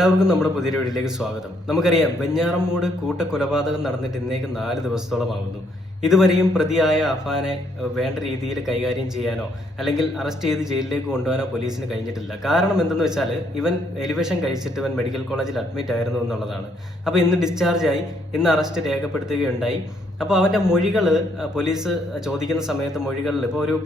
എല്ലാവർക്കും നമ്മുടെ പുതിയ വീഡിയോയിലേക്ക് സ്വാഗതം. നമുക്കറിയാം വെഞ്ഞാറമ്മൂട് കൂട്ടക്കൊലപാതകം നടന്നിട്ട് ഇന്നേക്ക് നാല് ദിവസത്തോളമാകുന്നു ഇതുവരെയും പ്രതിയായ അഫാനെ വേണ്ട രീതിയിൽ കൈകാര്യം ചെയ്യാനോ അല്ലെങ്കിൽ അറസ്റ്റ് ചെയ്ത് ജയിലിലേക്ക് കൊണ്ടുപോകാനോ പോലീസിന് കഴിഞ്ഞിട്ടില്ല. കാരണം എന്തെന്ന് വെച്ചാൽ ഇവൻ എലിവേഷൻ കഴിച്ചിട്ട് ഇവൻ മെഡിക്കൽ കോളേജിൽ അഡ്മിറ്റ് ആയിരുന്നു എന്നുള്ളതാണ്. അപ്പോൾ ഇന്ന് ഡിസ്ചാർജ് ആയി. ഇന്ന് അറസ്റ്റ് രേഖപ്പെടുത്തുകയുണ്ടായി. അപ്പോൾ അവന്റെ മൊഴികൾ പോലീസ് ചോദിക്കുന്ന സമയത്ത് മൊഴികളിൽ ഇപ്പോൾ ഒരു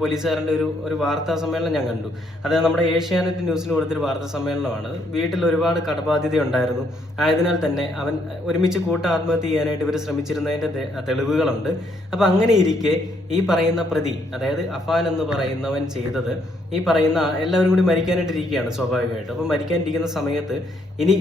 പോലീസുകാരന്റെ ഒരു ഒരു വാർത്താ സമ്മേളനം ഞാൻ കണ്ടു. അതായത് നമ്മുടെ ഏഷ്യാനെറ്റ് ന്യൂസിന് കൊടുത്തൊരു വാർത്താ സമ്മേളനമാണ്. വീട്ടിൽ ഒരുപാട് കടബാധ്യത ഉണ്ടായിരുന്നു. ആയതിനാൽ തന്നെ അവൻ ഒരുമിച്ച് കൂട്ട ആത്മഹത്യ ചെയ്യാനായിട്ട് ഇവർ ശ്രമിച്ചിരുന്നതിന്റെ തെളിവുകളുണ്ട്. അപ്പോൾ അങ്ങനെ ഇരിക്കെ ഈ പറയുന്ന പ്രതി അതായത് അഫാൻ എന്ന് പറയുന്നവൻ ചെയ്തത് ഈ പറയുന്ന എല്ലാവരും കൂടി മരിക്കാനായിട്ടിരിക്കുകയാണ് സ്വാഭാവികമായിട്ടും. അപ്പൊ മരിക്കാനിരിക്കുന്ന സമയത്ത് ഇനി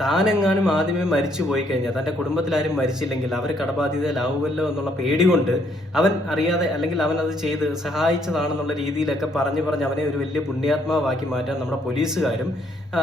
താനെങ്ങാനും ആദ്യമേ മരിച്ചു പോയി കഴിഞ്ഞാൽ തന്റെ കുടുംബത്തിൽ ആരും മരിച്ചില്ലെങ്കിൽ അവർ കടബാധിതയിലാവുമല്ലോ എന്നുള്ള പേടി കൊണ്ട് അവൻ അറിയാതെ അല്ലെങ്കിൽ അവൻ അത് ചെയ്ത് സഹായിച്ചതാണെന്നുള്ള രീതിയിലൊക്കെ പറഞ്ഞു പറഞ്ഞ് അവനെ ഒരു വലിയ പുണ്യാത്മാവാക്കി മാറ്റാൻ നമ്മുടെ പോലീസുകാരും ആ,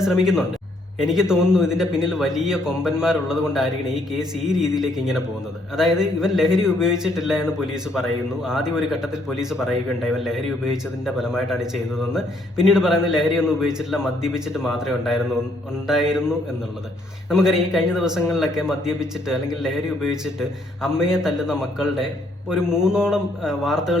ശ്രമിക്കുന്നുണ്ട്. എനിക്ക് തോന്നുന്നു ഇതിന്റെ പിന്നിൽ വലിയ കൊമ്പന്മാരുള്ളത് കൊണ്ടായിരിക്കണം ഈ കേസ് ഈ രീതിയിലേക്ക് ഇങ്ങനെ പോകുന്നത്. അതായത് ഇവൻ ലഹരി ഉപയോഗിച്ചിട്ടില്ല എന്ന് പോലീസ് പറയുന്നു. ആദ്യം ഒരു ഘട്ടത്തിൽ പോലീസ് പറയുകയുണ്ടായി. ഇവൻ ലഹരി ഉപയോഗിച്ചതിന്റെ ഫലമായിട്ടാണ് ചെയ്തതെന്ന്. പിന്നീട് പറയുന്നത് ലഹരി ഒന്നും ഉപയോഗിച്ചിട്ടില്ല മദ്യപിച്ചിട്ട് മാത്രമേ ഉണ്ടായിരുന്നു ഉണ്ടായിരുന്നു എന്നുള്ളത്. നമുക്കറിയാം കഴിഞ്ഞ ദിവസങ്ങളിലൊക്കെ മദ്യപിച്ചിട്ട് അല്ലെങ്കിൽ ലഹരി ഉപയോഗിച്ചിട്ട് അമ്മയെ തല്ലുന്ന മക്കളുടെ ഒരു മൂന്നോളം വാർത്തകൾ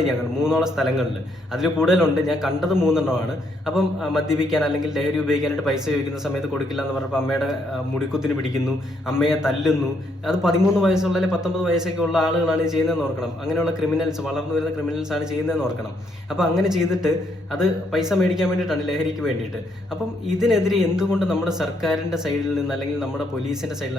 ഞാൻ കണ്ടു. മൂന്നോളം സ്ഥലങ്ങളിൽ. അതിൽ കൂടുതലുണ്ട്. ഞാൻ കണ്ടത് മൂന്നെണ്ണമാണ്. അപ്പം മദ്യപിക്കാൻ അല്ലെങ്കിൽ ലഹരി ഉപയോഗിക്കാനായിട്ട് പൈസ ചോദിക്കുന്ന സമയത്ത് കൊടുക്കില്ല എന്ന് പറഞ്ഞപ്പോൾ അമ്മയുടെ മുടിക്കുത്തിന് പിടിക്കുന്നു അമ്മയെ തല്ലുന്നു. അത് പതിമൂന്ന് വയസ്സുള്ള അല്ലെങ്കിൽ പത്തൊമ്പത് വയസ്സൊക്കെ ഉള്ള ആളുകളാണ് ഈ ചെയ്യുന്നതെന്ന് ഓർക്കണം. അങ്ങനെയുള്ള ക്രിമിനൽസ് വളർന്നു വരുന്ന ക്രിമിനൽസ് ആണ് ചെയ്യുന്നതെന്ന് ഓർക്കണം. അപ്പം അങ്ങനെ ചെയ്തിട്ട് അത് പൈസ മേടിക്കാൻ വേണ്ടിയിട്ടാണ് ലഹരിക്ക് വേണ്ടിയിട്ട്. അപ്പം ഇതിനെതിരെ എന്തുകൊണ്ട് നമ്മുടെ സർക്കാരിന്റെ സൈഡിൽ നിന്ന് അല്ലെങ്കിൽ നമ്മുടെ പോലീസിന്റെ സൈഡിൽ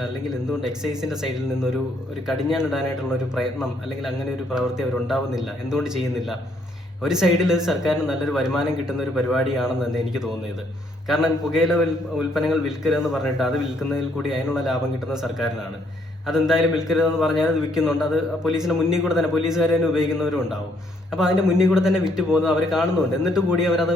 അല്ലെങ്കിൽ എന്തുകൊണ്ട് എക്സൈസിന്റെ സൈഡിൽ നിന്നൊരു ഒരു കടിഞ്ഞാണിടാനായിട്ടുള്ള ഒരു പ്രയത്നം അല്ലെങ്കിൽ അങ്ങനെ ഒരു പ്രവൃത്തി അവരുണ്ടാവുന്നില്ല? എന്തുകൊണ്ട് ചെയ്യുന്നില്ല? ഒരു സൈഡിൽ സർക്കാരിന് നല്ലൊരു വരുമാനം കിട്ടുന്ന ഒരു പരിപാടിയാണെന്ന് തന്നെ എനിക്ക് തോന്നിയത്. കാരണം പുകയില ഉൽ- ഉൽപ്പന്നങ്ങൾ വിൽക്കരുതെന്ന് പറഞ്ഞിട്ട് അത് വിൽക്കുന്നതിൽ കൂടി അതിനുള്ള ലാഭം കിട്ടുന്ന സർക്കാരിനാണ്. അതെന്തായാലും വിൽക്കരുതെന്ന് പറഞ്ഞാൽ അത് വിൽക്കുന്നുണ്ട്. അത് പോലീസിന് മുന്നിൽ കൂടെ തന്നെ പോലീസുകാർ തന്നെ ഉപയോഗിക്കുന്നവരും ഉണ്ടാവും. അപ്പോൾ അതിന്റെ മുന്നിൽ കൂടെ തന്നെ വിറ്റ് പോകുന്നത് അവർ കാണുന്നുണ്ട്. എന്നിട്ട് കൂടി അവരത്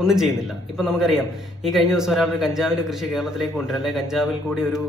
ഒന്നും ചെയ്യുന്നില്ല. ഇപ്പം നമുക്കറിയാം ഈ കഴിഞ്ഞ ദിവസം ഒരാൾ കഞ്ചാവിൽ കൃഷി കേരളത്തിലേക്ക് കൊണ്ടുവരും അല്ലെങ്കിൽ കഞ്ചാവിൽ കൂടി ഒരു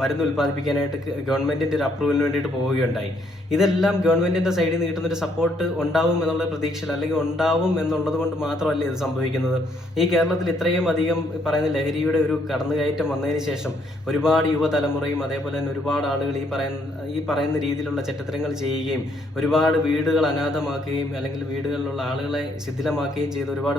മരുന്ന് ഉൽപ്പാദിപ്പിക്കാനായിട്ട് ഗവൺമെന്റിന്റെ ഒരു അപ്രൂവലിന് വേണ്ടിയിട്ട് പോവുകയുണ്ടായി. ഇതെല്ലാം ഗവൺമെന്റിന്റെ സൈഡിൽ നിന്ന് കിട്ടുന്ന ഒരു സപ്പോർട്ട് ഉണ്ടാവും എന്നുള്ള പ്രതീക്ഷയിൽ അല്ലെങ്കിൽ ഉണ്ടാവും എന്നുള്ളത് കൊണ്ട് മാത്രമല്ല ഇത് സംഭവിക്കുന്നത്. ഈ കേരളത്തിൽ ഇത്രയും അധികം പറയുന്ന ലഹരിയുടെ ഒരു കടന്നുകയറ്റം വന്നതിന് ശേഷം ഒരുപാട് യുവതലമുറയും അതേപോലെ തന്നെ ഒരുപാട് ആളുകൾ ഈ പറയുന്ന ഈ പറയുന്ന രീതിയിലുള്ള ചെറ്റത്തരങ്ങൾ ചെയ്യുകയും ഒരുപാട് വീടുകൾ അനാഥമാക്കുകയും അല്ലെങ്കിൽ വീടുകളിലുള്ള ആളുകളെ ശിഥിലമാക്കുകയും ചെയ്ത ഒരുപാട്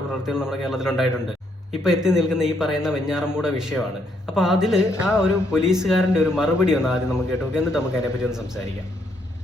പ്രവൃത്തികൾ നമ്മുടെ കേരളത്തിൽ ഉണ്ടായിട്ടുണ്ട് ഇപ്പൊ എത്തി നിൽക്കുന്ന ഈ പറയുന്ന വെഞ്ഞാറമ്മൂടെ വിഷയമാണ്. അപ്പൊ അതിൽ ആ ഒരു പോലീസുകാരന്റെ ഒരു മറുപടി ഒന്ന് ആദ്യം നമുക്ക് കേട്ടു. എന്നിട്ട് നമുക്ക് അതിനെപ്പറ്റി ഒന്ന് സംസാരിക്കാം.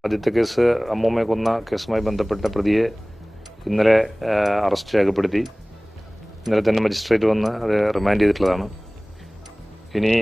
ആദ്യത്തെ കേസ് അമ്മൂമ്മയെ കൊന്ന കേസുമായി ബന്ധപ്പെട്ട പ്രതിയെ ഇന്നലെ അറസ്റ്റ് രേഖപ്പെടുത്തി. ഇന്നലെ തന്നെ മജിസ്ട്രേറ്റ് വന്ന് അത് റിമാൻഡ് ചെയ്തിട്ടുള്ളതാണ്. ഇനി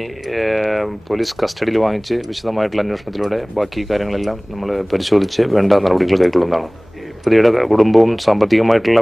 പോലീസ് കസ്റ്റഡിയിൽ വാങ്ങിച്ച് വിശദമായിട്ടുള്ള അന്വേഷണത്തിലൂടെ ബാക്കി കാര്യങ്ങളെല്ലാം നമ്മൾ പരിശോധിച്ച് വേണ്ട നടപടികൾ കൈക്കൊള്ളുന്നതാണ്. പ്രതിയുടെ കുടുംബവും സാമ്പത്തികമായിട്ടുള്ള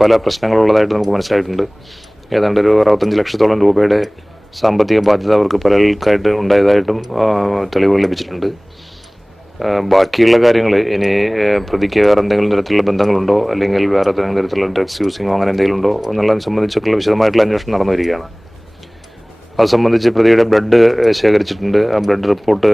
പല പ്രശ്നങ്ങളുള്ളതായിട്ട് നമുക്ക് മനസ്സിലായിട്ടുണ്ട്. ഏതാണ്ട് ഒരു അറുപത്തഞ്ച് ലക്ഷത്തോളം രൂപയുടെ സാമ്പത്തിക ബാധ്യത അവർക്ക് പലർക്കായിട്ട് ഉണ്ടായതായിട്ടും തെളിവുകൾ ലഭിച്ചിട്ടുണ്ട്. ബാക്കിയുള്ള കാര്യങ്ങൾ ഇനി പ്രതിക്ക് വേറെ എന്തെങ്കിലും തരത്തിലുള്ള ബന്ധങ്ങളുണ്ടോ? അല്ലെങ്കിൽ വേറെ തരത്തിലുള്ള ഡ്രഗ്സ് യൂസിങ്ങോ അങ്ങനെ എന്തെങ്കിലും ഉണ്ടോ? എന്നുള്ളതിനെ സംബന്ധിച്ചൊക്കെയുള്ള വിശദമായിട്ടുള്ള അന്വേഷണം നടന്നു വരികയാണ്. അത് സംബന്ധിച്ച് പ്രതിയുടെ ബ്ലഡ് ശേഖരിച്ചിട്ടുണ്ട്. ആ ബ്ലഡ് റിപ്പോർട്ട്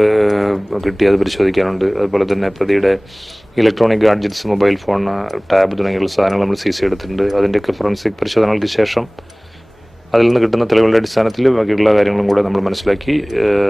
കിട്ടി അത് പരിശോധിക്കാനുണ്ട്. അതുപോലെ തന്നെ പ്രതിയുടെ electronic gadgets mobile phone tab തുടങ്ങിയുള്ള സാധനങ്ങൾ നമ്മൾ സീസ് ചെയ്തിട്ടുണ്ട്. അതിന്റെയൊക്കെ ഫോറൻസിക് പരിശോധനകൾക്ക് ശേഷം അതിൽ നിന്ന് കിട്ടുന്ന തെളിവുകളുടെ അടിസ്ഥാനത്തിൽ ബാക്കിയുള്ള കാര്യങ്ങളും കൂടെ നമ്മൾ മനസ്സിലാക്കി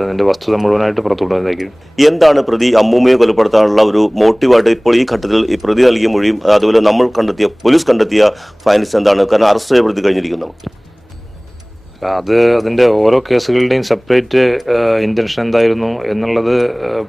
അതിന്റെ വസ്തുത മുഴുവനായിട്ട് പുറത്തുവിടുന്നതായിരിക്കും എന്താണ് പ്രതി അമ്മൂമ്മയെ കൊലപ്പെടുത്താനുള്ള ഒരു മോട്ടീവായിട്ട് ഇപ്പോൾ ഈ ഘട്ടത്തിൽ ഈ പ്രതി നൽകിയ മൊഴിയും അതുപോലെ നമ്മൾ കണ്ടെത്തിയ പോലീസ് കണ്ടെത്തിയ ഫൈൻസ് എന്താണ്? കാരണം അറസ്റ്റ് ചെയ്യപ്പെടുത്തി കഴിഞ്ഞിരിക്കുന്നു. അത് അതിന്റെ ഓരോ കേസുകളുടെയും സെപ്പറേറ്റ് ഇന്റൻഷൻ എന്തായിരുന്നു എന്നുള്ളത്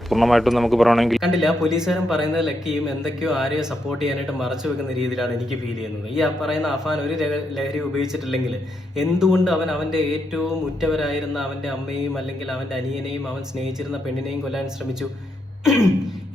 പൂർണമായിട്ടും നമുക്ക് പറയണമെങ്കിൽ കണ്ടില്ല പോലീസുകാരും പറയുന്നത് ലക്കിയും എന്തൊക്കെയോ ആരെയോ സപ്പോർട്ട് ചെയ്യാനായിട്ട് മറച്ചു വെക്കുന്ന രീതിയിലാണ് എനിക്ക് ഫീൽ ചെയ്യുന്നത്. ഈ പറയുന്ന അഫാൻ ഒരു ലഹരി ഉപയോഗിച്ചിട്ടില്ലെങ്കിൽ എന്തുകൊണ്ട് അവൻ അവന്റെ ഏറ്റവും ഉറ്റവരായിരുന്ന അവന്റെ അമ്മയും അല്ലെങ്കിൽ അവന്റെ അനിയനെയും അവൻ സ്നേഹിച്ചിരുന്ന പെണ്ണിനെയും കൊല്ലാൻ ശ്രമിച്ചു?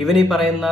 ഇവനീ പറയുന്ന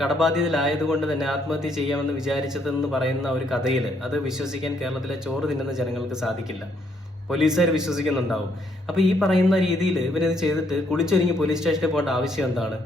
കടബാധ്യതയിലായതുകൊണ്ട് തന്നെ ആത്മഹത്യ ചെയ്യാമെന്ന് വിചാരിച്ചതെന്ന് പറയുന്ന ഒരു കഥയിൽ അത് വിശ്വസിക്കാൻ കേരളത്തിലെ ചോറ് തിന്നുന്ന ജനങ്ങൾക്ക് സാധിക്കില്ല. പോലീസുകാർ വിശ്വസിക്കുന്നുണ്ടാവും. അപ്പൊ ഈ പറയുന്ന രീതിയിൽ ഇവരത് ചെയ്തിട്ട് കുളിച്ചൊരുങ്ങി പോലീസ് സ്റ്റേഷനിൽ പോകേണ്ട ആവശ്യം എന്താണ്?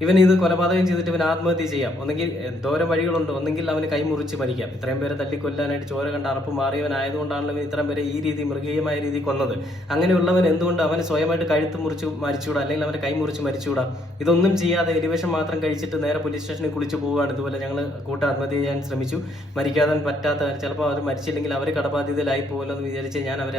ഇവൻ ഇത് കൊലപാതകം ചെയ്തിട്ട് ഇവൻ ആത്മഹത്യ ചെയ്യാം. ഒന്നെങ്കിൽ എന്തോരം വഴികളുണ്ട്. ഒന്നെങ്കിൽ അവന് കൈമുറിച്ച് മരിക്കാം. ഇത്രയും പേരെ തല്ലിക്കൊല്ലാനായിട്ട് ചോര കണ്ട് അറപ്പ് മാറിയവനായതുകൊണ്ടാണല്ലോ ഇവൻ ഇത്രയും പേരെ ഈ രീതി മൃഗീയമായ രീതി കൊന്നത്. അങ്ങനെയുള്ളവൻ എന്തുകൊണ്ട് അവന് സ്വയമായിട്ട് കഴുത്ത് മുറിച്ച് മരിച്ചുകൂടാ അല്ലെങ്കിൽ അവന് കൈമുറിച്ച് മരിച്ചുകൂടാ ഇതൊന്നും ചെയ്യാതെ എലിവേഷൻ മാത്രം കഴിച്ചിട്ട് നേരെ പോലീസ് സ്റ്റേഷനിൽ കുളിച്ച് പോവുകയാണ്. ഇതുപോലെ ഞങ്ങൾ കൂട്ട ആത്മഹത്യ ചെയ്യാൻ ശ്രമിച്ചു. മരിക്കാതെ പറ്റാത്ത ചിലപ്പോൾ അവർ മരിച്ചില്ലെങ്കിൽ അവർ കടബാധ്യതയിലായി പോകുമല്ലോ എന്ന് വിചാരിച്ച് ഞാൻ അവരെ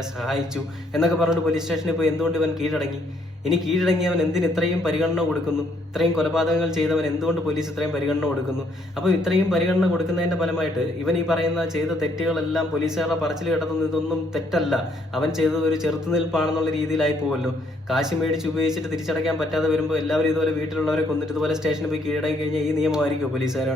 സഹായിച്ചു. എന്നൊക്കെ പറഞ്ഞിട്ട് പോലീസ് സ്റ്റേഷനിൽ പോയി എന്തുകൊണ്ട് ഇവൻ കീഴടങ്ങി? ഇനി കീഴടങ്ങിയവൻ എന്തിന് ഇത്രയും പരിഗണന കൊടുക്കുന്നു? ഇത്രയും കൊലപാതകങ്ങൾ ചെയ്തവൻ എന്തുകൊണ്ട് പോലീസ് ഇത്രയും പരിഗണന കൊടുക്കുന്നു? അപ്പോൾ ഇത്രയും പരിഗണന കൊടുക്കുന്നതിന്റെ ഫലമായിട്ട് ഇവൻ ഈ പറയുന്ന ചെയ്ത തെറ്റുകളെല്ലാം പോലീസുകാരുടെ പറച്ചിൽ കിടത്തുന്ന ഇതൊന്നും തെറ്റല്ല. അവൻ ചെയ്തത് ഒരു ചെറുത്തുനിൽപ്പാണെന്നുള്ള രീതിയിലായി പോവല്ലോ. കാശ് മേടിച്ച് ഉപയോഗിച്ചിട്ട് തിരിച്ചടയ്ക്കാൻ പറ്റാതെ വരുമ്പോൾ എല്ലാവരും ഇതുപോലെ വീട്ടിലുള്ളവരെ കൊന്നിട്ട് ഇതുപോലെ സ്റ്റേഷനിൽ പോയി കീഴടങ്ങി കഴിഞ്ഞാൽ ഈ നിയമമായിരിക്കും പോലീസുകാരെ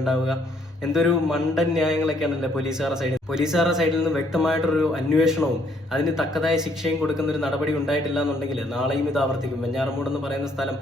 ഉണ്ടാവുക എന്തൊരു മണ്ടൻ ന്യായങ്ങളൊക്കെയാണല്ലേ പോലീസുകാരുടെ സൈഡിൽ പോലീസുകാരുടെ സൈഡിൽ നിന്ന് വ്യക്തമായിട്ടൊരു അന്വേഷണവും അതിന് തക്കതായ ശിക്ഷയും കൊടുക്കുന്ന ഒരു നടപടി ഉണ്ടായിട്ടില്ല എന്നുണ്ടെങ്കിൽ നാളെയും ഇത് ആവർത്തിക്കും. വെഞ്ഞാറമൂട് എന്ന് പറയുന്ന സ്ഥലം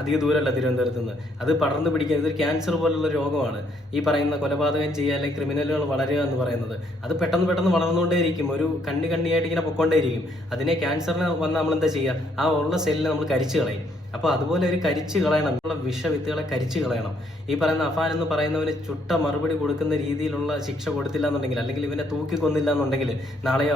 അധിക ദൂരമല്ല തിരുവനന്തപുരത്ത് നിന്ന്. അത് പടർന്നു പിടിക്കുക ഇതൊരു ക്യാൻസർ പോലുള്ള രോഗമാണ്. ഈ പറയുന്ന കൊലപാതകം ചെയ്യുക അല്ലെങ്കിൽ ക്രിമിനലുകൾ വളരുക എന്ന് പറയുന്നത്. അത് പെട്ടെന്ന് പെട്ടെന്ന് വളർന്നുകൊണ്ടേയിരിക്കും. ഒരു കണ്ണി കണ്ണിയായിട്ട് ഇങ്ങനെ പൊക്കോണ്ടേയിരിക്കും അതിനെ ക്യാൻസറിന് വന്ന് നമ്മൾ എന്താ ചെയ്യുക? ആ ഉള്ള സെല്ലിനെ നമ്മൾ കരിച്ചു കളയും. അപ്പോൾ അതുപോലെ ഒരു കരിച്ചു കളയണം. നമ്മളെ വിഷവിത്തുകളെ കരിച്ചു കളയണം. ഈ പറയുന്ന അഫാൻ എന്ന് പറയുന്നവന് ചുട്ട മറുപടി കൊടുക്കുന്ന രീതിയിലുള്ള ശിക്ഷ കൊടുത്തില്ല എന്നുണ്ടെങ്കിൽ അല്ലെങ്കിൽ ഇവനെ തൂക്കി കൊന്നില്ല എന്നുണ്ടെങ്കിൽ നാളെയും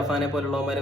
അഫാനെ പോലുള്ളവന്മാർ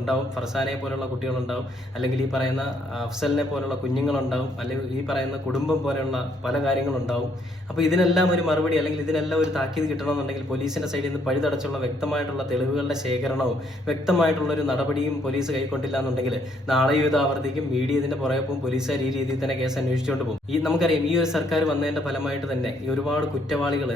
ഉണ്ടാവും. ഫർസാനെ പോലുള്ള കുട്ടികളുണ്ടാവും. അല്ലെങ്കിൽ ഈ പറയുന്ന അഫ്സലിനെ പോലുള്ള കുഞ്ഞുങ്ങളുണ്ടാവും. അല്ലെങ്കിൽ ഈ പറയുന്ന കുടുംബം പോലെയുള്ള പല കാര്യങ്ങളുണ്ടാവും. അപ്പോൾ ഇതിനെല്ലാം ഒരു മറുപടി അല്ലെങ്കിൽ ഇതിനെല്ലാം ഒരു താക്കീത് കിട്ടണമെന്നുണ്ടെങ്കിൽ പോലീസിന്റെ സൈഡിൽ നിന്ന് പഴുതടച്ചുള്ള വ്യക്തമായിട്ടുള്ള തെളിവുകളുടെ ശേഖരണവും വ്യക്തമായിട്ടുള്ള ഒരു നടപടിയും പോലീസ് കൈക്കൊണ്ടില്ല എന്നുണ്ടെങ്കിൽ നാളെയും ഇത് ആവർത്തിക്കും. മീഡിയ ഇതിന്റെ പുറകെ പോകും. പോലീസുകാർ ഈ രീതിയിൽ തന്നെ കേസ് അന്വേഷിച്ചുകൊണ്ട് പോകും. ഈ നമുക്കറിയാം ഈ ഒരു സർക്കാർ വന്നതിന്റെ ഫലമായിട്ട് തന്നെ ഈ ഒരുപാട് കുറ്റവാളികൾ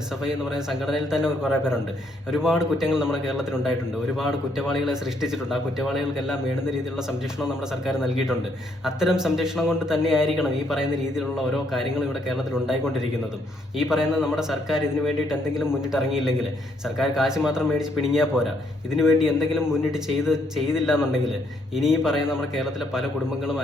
എസ് എഫ് ഐ എന്ന് പറയുന്ന സംഘടനയിൽ തന്നെ ഒരു കുറേ പേരുണ്ട്. ഒരുപാട് കുറ്റങ്ങൾ നമ്മുടെ കേരളത്തിൽ ഉണ്ടായിട്ടുണ്ട്. ഒരുപാട് കുറ്റവാളികളെ സൃഷ്ടിച്ചിട്ടുണ്ട്. ആ കുറ്റവാളികൾക്കെല്ലാം വേണ്ടുന്ന രീതിയിലുള്ള സംരക്ഷണം നമ്മുടെ സർക്കാർ നൽകിയിട്ടുണ്ട്. അത്തരം സംരക്ഷണം കൊണ്ട് തന്നെ ആയിരിക്കണം ഈ പറയുന്ന രീതിയിലുള്ള ഓരോ കാര്യങ്ങളും ഇവിടെ കേരളത്തിൽ ഉണ്ടായിക്കൊണ്ടിരിക്കുന്നതും. ഈ പറയുന്ന നമ്മുടെ സർക്കാർ ഇതിനു വേണ്ടിയിട്ട് എന്തെങ്കിലും മുന്നിട്ട് ഇറങ്ങിയില്ലെങ്കിൽ സർക്കാർ കാശ് മാത്രം മേടിച്ച് പിണിങ്ങിയാൽ പോരാ. ഇതിനു വേണ്ടി എന്തെങ്കിലും മുന്നിട്ട് ചെയ്ത് ചെയ്തില്ല എന്നുണ്ടെങ്കിൽ ഇനി ഈ പറയുന്ന നമ്മുടെ കേരളത്തിലെ പല കുടുംബങ്ങളും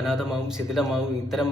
അനാഥമാവും ശിഥിലമാവും ഇത്തരം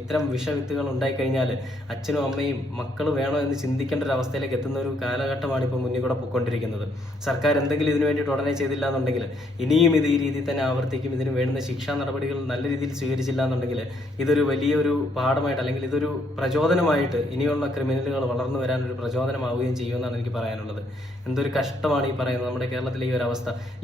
ഇത്തരം വിഷവിത്തുകൾ ഉണ്ടായിക്കഴിഞ്ഞാൽ അച്ഛനും അമ്മയും മക്കൾ വേണോ എന്ന് ചിന്തിക്കേണ്ട ഒരു അവസ്ഥയിലേക്ക് എത്തുന്ന ഒരു കാലഘട്ടമാണ് ഇപ്പോൾ മുന്നിൽ കൂടെ പോയിക്കൊണ്ടിരിക്കുന്നത്. സർക്കാർ എന്തെങ്കിലും ഇതിനു വേണ്ടിയിട്ട് ഉടനെ ചെയ്തില്ല എന്നുണ്ടെങ്കിൽ ഇനിയും ഇത് ഈ രീതിയിൽ തന്നെ ആവർത്തിക്കും. ഇതിന് വേണ്ടുന്ന ശിക്ഷാ നടപടികൾ നല്ല രീതിയിൽ സ്വീകരിച്ചില്ല എന്നുണ്ടെങ്കിൽ ഇതൊരു വലിയൊരു പാഠമായിട്ട് അല്ലെങ്കിൽ ഇതൊരു പ്രചോദനമായിട്ട് ഇനിയുള്ള ക്രിമിനലുകൾ വളർന്നു വരാൻ ഒരു പ്രചോദനമാവുകയും ചെയ്യുമെന്നാണ് എനിക്ക് പറയാനുള്ളത്. എന്തൊരു കഷ്ടമാണ് ഈ പറയുന്നത്. നമ്മുടെ കേരളത്തിലെ ഈ ഒരു അവസ്ഥ.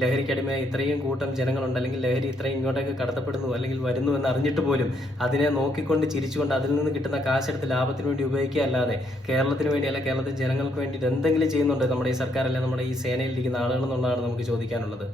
ലഹരിക്കടിമയായി ഇത്രയും കൂട്ടം ജനങ്ങളുണ്ട് അല്ലെങ്കിൽ ലഹരി ഇത്രയും ഇങ്ങോട്ടേക്ക് കടത്തപ്പെടുന്നു അല്ലെങ്കിൽ വരുന്നു എന്ന് അറിഞ്ഞിട്ട് പോലും അതിനെ നോക്കിക്കൊണ്ട് ചിരിച്ചുകൊണ്ട് അതിൽ നിന്ന് കിട്ടുന്ന കാശെടുത്ത് ലാഭത്തിന് വേണ്ടി ഉപയോഗിക്കുക അല്ലാതെ കേരളത്തിന് വേണ്ടി അല്ല കേരളത്തിലെ ജനങ്ങൾക്ക് വേണ്ടിയിട്ട് എന്തെങ്കിലും ചെയ്യുന്നുണ്ട് നമ്മുടെ ഈ സർക്കാർ അല്ലെങ്കിൽ നമ്മുടെ ഈ സേനയിലിരിക്കുന്ന ആളുകൾ എന്നുള്ളതാണ് നമുക്ക് ചോദിക്കാനുള്ളത്.